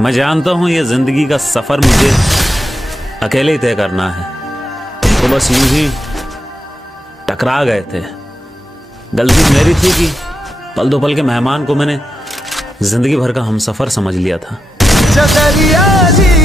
मैं जानता हूँ ये ज़िंदगी का सफ़र मुझे अकेले ही तय करना है। तो बस यूँ ही टकरा गए थे। गलती मेरी थी कि पल दो पल के मेहमान को मैंने ज़िंदगी भर का हम सफ़र समझ लिया था। जी।